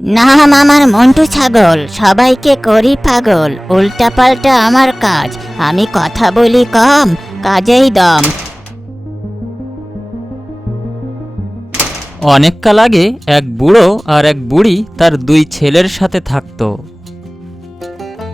নাম আমার মন্টু ছাগল, সবাইকে করি পাগল, উল্টাপাল্টা আমার কাজ, আমি কথা বলি কম, কাজেই দম। অনেককাল আগে এক বুড়ো আর এক বুড়ি তার দুই ছেলের সাথে থাকত।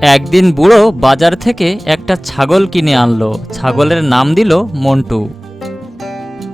একদিন বুড়ো বাজার থেকে একটা ছাগল কিনে আনলো, ছাগলের নাম দিল মন্টু।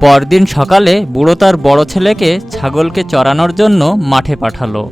পরদিন সকালে বুড়ো তার বড় ছেলেকে ছাগলকে চড়ানোর জন্য মাঠে পাঠালো।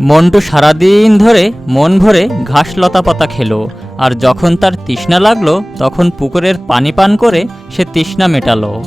মন্টু সারাদিন ধরে মন ভরে ঘাস লতা পাতা খেলো, আর যখন তার তৃষ্ণা লাগল, তখন পুকুরের পানি পান করে সে তৃষ্ণা মেটালো।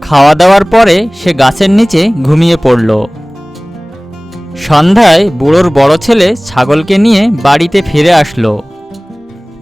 খাওয়া দাওয়ার পরে সে গাছের নিচে ঘুমিয়ে পড়ল। সন্ধ্যায় বুড়োর বড় ছেলে ছাগলকে নিয়ে বাড়িতে ফিরে আসলো।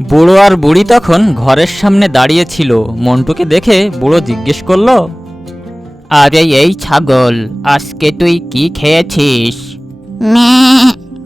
বুড়ো আর বুড়ি তখন ঘরের সামনে দাঁড়িয়ে ছিল মন্টুকে দেখে বুড়ো জিজ্ঞেস করল, আরে এই ছাগল, আজকে তুই কি খেয়েছিস? মে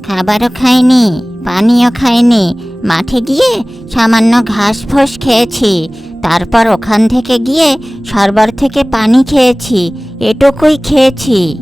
খাবারও খাইনি পানিও খাইনি। মাঠে গিয়ে সামান্য ঘাস ফোস খেয়েছি। তারপর ওখান থেকে গিয়ে সরবার থেকে পানি খেয়েছি। এটুকুই খেয়েছি।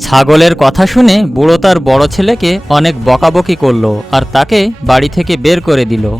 ছাগলের কথা শুনে বুড়ো তার বড় ছেলেকে অনেক বকাবকি করল আর তাকে বাড়ি থেকে বের করে দিল।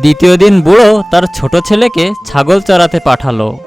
দ্বিতীয় দিন বুড়ো তার ছোট ছেলেকে ছাগল চড়াতে পাঠালো।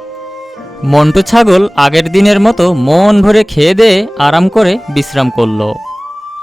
মন্টু ছাগল আগের দিনের মতো মন ভরে খেয়ে দিয়ে আরাম করে বিশ্রাম করল।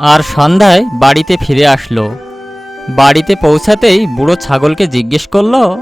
আর সন্ধ্যায় বাড়িতে ফিরে আসলো। বাড়িতে পৌঁছাতেই বুড়ো ছাগলকে জিজ্ঞেস করল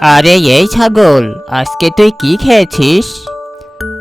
আরে এই ছাগল আজকে তুই কি খেয়েছিস?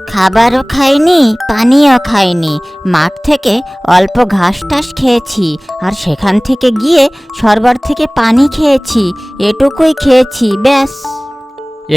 খাবারও খাইনি পানিও খাইনি। মাঠ থেকে অল্প ঘাস টাস খেয়েছি আর সেখান থেকে গিয়ে সরবার থেকে পানি খেয়েছি। এটুকুই খেয়েছি ব্যাস।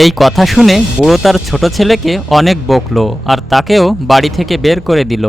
এই কথা শুনে বুড়ো তার ছোট ছেলেকে অনেক বকলো আর তাকেও বাড়ি থেকে বের করে দিল।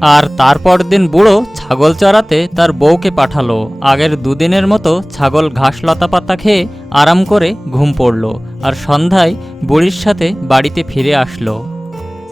আর তারপর দিন বুড়ো ছাগল চড়াতে তার বউকে পাঠালো। আগের দুদিনের মতো ছাগল ঘাস লতা পাতা খেয়ে আরাম করে ঘুম পড়ল আর সন্ধ্যায় বুড়ির সাথে বাড়িতে ফিরে আসলো।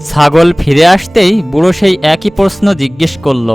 ছাগল ফিরে আসতেই বুড়ো সেই একই প্রশ্ন জিজ্ঞেস করল।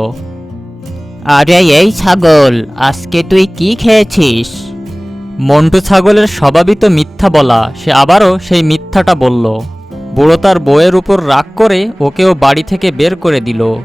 আরে এই ছাগল, আজকে তুই কি খেয়েছিস? মন্টু ছাগলের স্বভাবিত মিথ্যা বলা, সে আবারও সেই মিথ্যাটা বলল। বুড়ো তার বউয়ের উপর রাগ করে ওকেও বাড়ি থেকে বের করে দিল।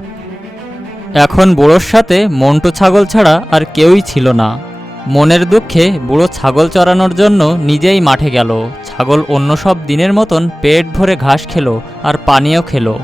এখন বুড়োর সাথে মন্টু ছাগল ছাড়া আর কেউই ছিল না। মনের দুঃখে বুড়ো ছাগল চড়ানোর জন্য নিজেই মাঠে গেল। ছাগল অন্য সব দিনের মতন পেট ভরে ঘাস খেলো আর পানীয় খেলো।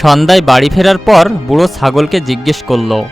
সন্ধ্যায় বাড়ি ফেরার পর বুড়ো ছাগলকে জিজ্ঞেস করল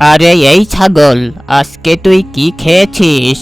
আরে এই ছাগল আজকে তুই কি খেয়েছিস?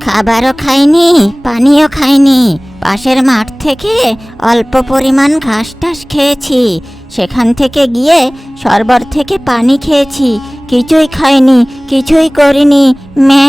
খাবারও খাইনি পানিও খাইনি। পাশের মাঠ থেকে অল্প পরিমাণ ঘাস টাস খেয়েছি। সেখান থেকে গিয়ে সরবর থেকে পানি খেয়েছি। কিছুই খাইনি কিছুই করিনি মে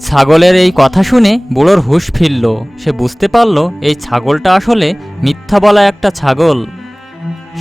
ছাগলের এই কথা শুনে বুড়োর হুঁশ ফিরল। সে বুঝতে পারল এই ছাগলটা আসলে মিথ্যা বলা একটা ছাগল।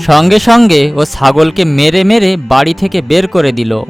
সঙ্গে সঙ্গে ও ছাগলকে মেরে মেরে বাড়ি থেকে বের করে দিল।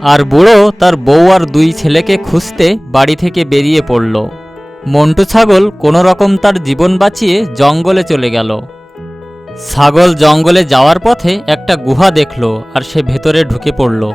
আর বুড়ো তার বউ আর দুই ছেলেকে খুঁজতে বাড়ি থেকে বেরিয়ে পড়ল। মন্টু ছাগল কোনো রকম তার জীবন বাঁচিয়ে জঙ্গলে চলে গেল। ছাগল জঙ্গলে যাওয়ার পথে একটা গুহা দেখল আর সে ভেতরে ঢুকে পড়ল।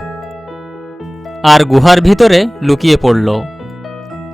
আর গুহার ভিতরে লুকিয়ে পড়ল।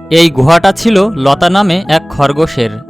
এই গুহাটা ছিল লতা নামে এক খরগোশের।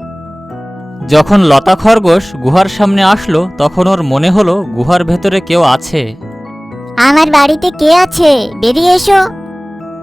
যখন লতা খরগোশ গুহার সামনে আসলো তখন ওর মনে হলো গুহার ভেতরে কেউ আছে। আমার বাড়িতে কে আছে? বেরিয়ে এসো।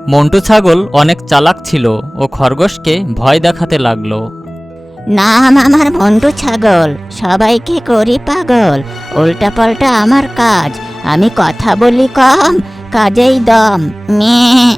মন্টু ছাগল অনেক চালাক ছিল ও খরগোশকে ভয় দেখাতে লাগল। নাম আমার মন্টু ছাগল। সবাইকে করি পাগল। উল্টাপাল্টা আমার কাজ। আমি কথা বলি কম কাজেই দম। মেয়ে।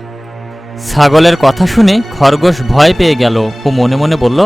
ছাগলের কথা শুনে খরগোশ ভয় পেয়ে গেল ও মনে মনে বলল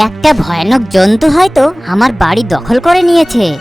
একটা ভয়ানক জন্তু হয়তো আমার বাড়ি দখল করে নিয়েছে।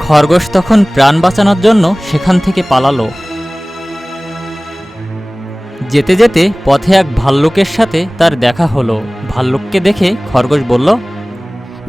খরগোশ তখন প্রাণ বাঁচানোর জন্য সেখান থেকে পালালো। যেতে যেতে পথে এক ভাল্লুকের সাথে তার দেখা হলো। ভাল্লুককে দেখে খরগোশ বলল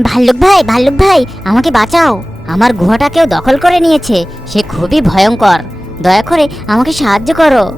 ভাল্লুক ভাই ভাল্লুক ভাই আমাকে বাঁচাও। আমার গুহাটা কেউ দখল করে নিয়েছে। সে খুবই ভয়ঙ্কর। দয়া করে আমাকে সাহায্য করো।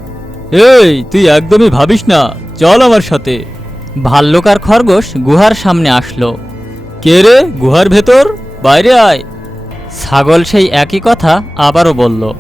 এই তুই একদমই ভাবিস না। চল আমার সাথে। ভাল্লুক আর খরগোশ গুহার সামনে আসলো। কে রে, গুহার ভেতর? বাইরে আয়। ছাগল সেই একই কথা আবারও বলল।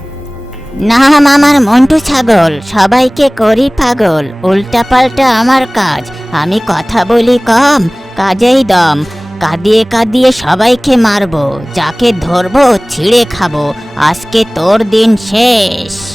নাম আমার মন্টু ছাগল, সবাইকে করি পাগল, উল্টাপাল্টা আমার কাজ। আমি কথা বলি কম, কাজেই দম। কাঁদিয়ে কাঁদিয়ে সবাইকে মারবো, যাকে ধরবো ছিঁড়ে খাব। আজকে তোর দিন শেষ।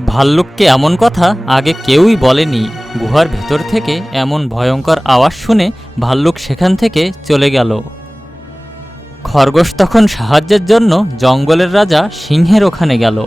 ভাল্লুককে এমন কথা আগে কেউই বলেনি। গুহার ভেতর থেকে এমন ভয়ঙ্কর আওয়াজ শুনে ভাল্লুক সেখান থেকে চলে গেল। খরগোশ তখন সাহায্যের জন্য জঙ্গলের রাজা সিংহের ওখানে গেল।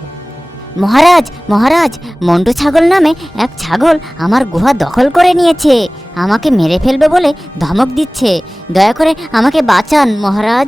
মহারাজ মহারাজ মন্টু ছাগল নামে এক ছাগল আমার গুহা দখল করে নিয়েছে। আমাকে মেরে ফেলবে বলে ধমক দিচ্ছে। দয়া করে আমাকে বাঁচান মহারাজ।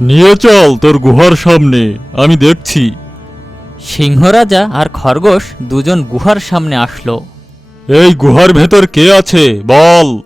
নিয়ে চল তোর গুহার সামনে আমি দেখছি। সিংহ রাজা আর খরগোশ দুজন গুহার সামনে আসলো। এই গুহার ভেতর কে আছে? বল।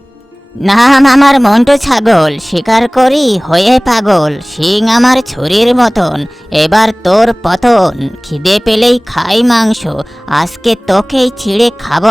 নাম আমার মন্টু ছাগল শিকার করি হয়ে পাগল শিং আমার ছুরির মতন এবার তোর পতন খিদে পেলেই খাই মাংস আজকে তোকেই ছিঁড়ে খাব।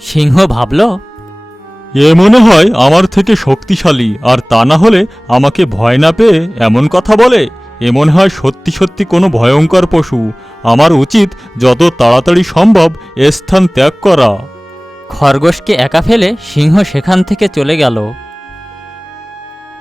সিংহ ভাবল এ মনে হয় আমার থেকে শক্তিশালী আর তা না হলে আমাকে ভয় না পেয়ে এমন কথা বলে। এ মনে হয় সত্যি সত্যি কোনো ভয়ঙ্কর পশু। আমার উচিত যত তাড়াতাড়ি সম্ভব এ স্থান ত্যাগ করা। খরগোশকে একা ফেলে সিংহ সেখান থেকে চলে গেল।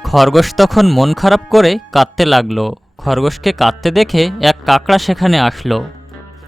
খরগোশ তখন মন খারাপ করে কাঁদতে লাগল। খরগোশকে কাঁদতে দেখে এক কাকড়া সেখানে আসলো।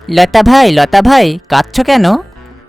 লতা ভাই লতা ভাই কাঁদছ কেন?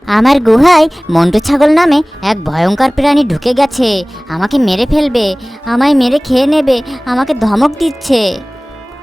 আমার গুহায় মন্টু ছাগল নামে এক ভয়ঙ্কর প্রাণী ঢুকে গেছে। আমাকে মেরে ফেলবে আমায় মেরে খেয়ে নেবে আমাকে ধমক দিচ্ছে।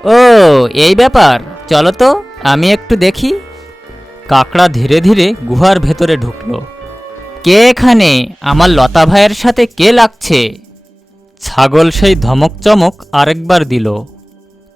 ও, এই ব্যাপার। চলো তো, আমি একটু দেখি। কাকড়া ধীরে ধীরে গুহার ভেতরে ঢুকলো। কে এখানে? আমার লতা ভাইয়ের সাথে কে লাগছে? ছাগল সেই ধমক চমক আরেকবার দিল।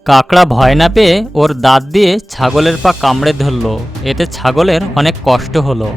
কাকড়া ভয় না পেয়ে ওর দাঁত দিয়ে ছাগলের পা কামড়ে ধরল। এতে ছাগলের অনেক কষ্ট হলো।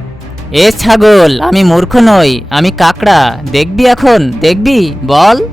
এ ছাগল, আমি মূর্খ নই, আমি কাকড়া। দেখবি এখন, দেখবি, বল।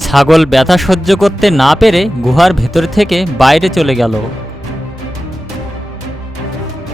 ছাগল ব্যথা সহ্য করতে না পেরে গুহার ভেতর থেকে বাইরে চলে গেল।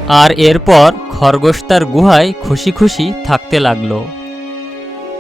আর এরপর খরগোশ তার গুহায় খুশি খুশি থাকতে লাগল।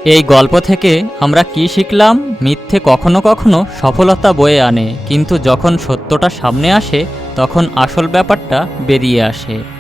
এই গল্প থেকে আমরা কি শিখলাম, মিথ্যে কখনো কখনো সফলতা বয়ে আনে, কিন্তু যখন সত্যটা সামনে আসে, তখন আসল ব্যাপারটা বেরিয়ে আসে।